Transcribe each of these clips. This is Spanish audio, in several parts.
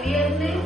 a viernes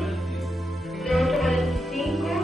de 8.45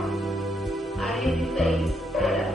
a 16 horas.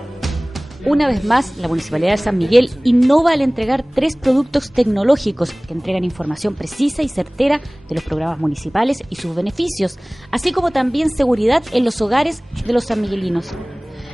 Una vez más, la Municipalidad de San Miguel innova al entregar tres productos tecnológicos que entregan información precisa y certera de los programas municipales y sus beneficios, así como también seguridad en los hogares de los sanmiguelinos.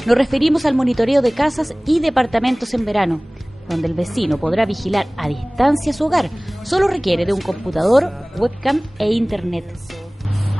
Nos referimos al monitoreo de casas y departamentos en verano, donde el vecino podrá vigilar a distancia su hogar. Solo requiere de un computador, webcam e internet.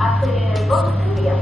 Hace dos o tres días,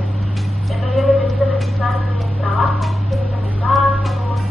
en realidad me permite realizar el trabajo que en mi casa, como se,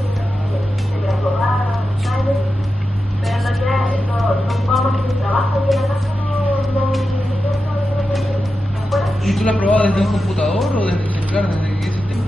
se trasladaron, ¿sabes? Pero en realidad no, no ocupamos hacer el trabajo y en la casa no, no, ¿me acuerdas? ¿Y tú lo has probado desde un computador o desde el celular? ¿Desde qué sistema?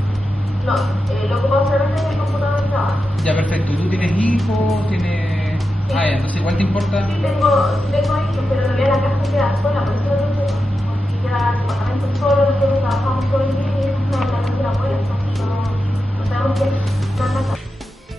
No, eh, lo ocupamos solamente en el computador de trabajo. Ya, perfecto. ¿Y tú tienes hijos? ¿Tienes...? Ah, ya, entonces igual te importa... Sí sí tengo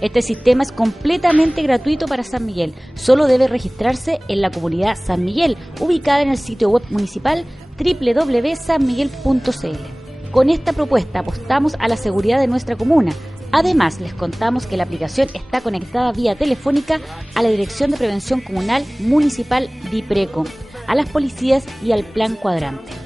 Este sistema es completamente gratuito para San Miguel. Solo debe registrarse en la comunidad San Miguel, ubicada en el sitio web municipal www.sanmiguel.cl. Con esta propuesta apostamos a la seguridad de nuestra comuna. Además, les contamos que la aplicación está conectada vía telefónica a la Dirección de Prevención Comunal Municipal DIPRECO, a las policías y al Plan Cuadrante.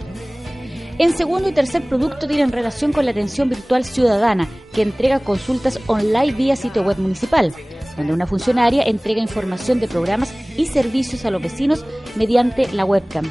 En segundo y tercer producto tienen relación con la atención virtual ciudadana, que entrega consultas online vía sitio web municipal, donde una funcionaria entrega información de programas y servicios a los vecinos mediante la webcam.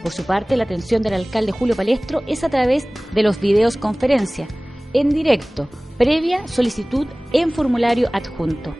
Por su parte, la atención del alcalde Julio Palestro es a través de los videos conferencia, en directo, previa solicitud en formulario adjunto.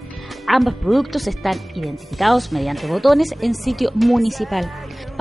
Ambos productos están identificados mediante botones en sitio municipal.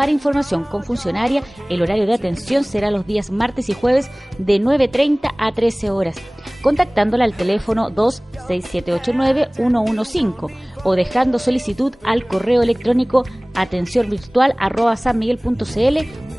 Para información con funcionaria, el horario de atención será los días martes y jueves de 9.30 a 13 horas, contactándola al teléfono 26789-115 o dejando solicitud al correo electrónico atencionvirtual.sanmiguel.cl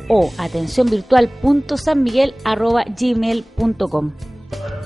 o atencionvirtual.sanmiguel.gmail.com.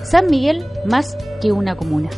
San Miguel más que una comuna.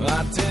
I tell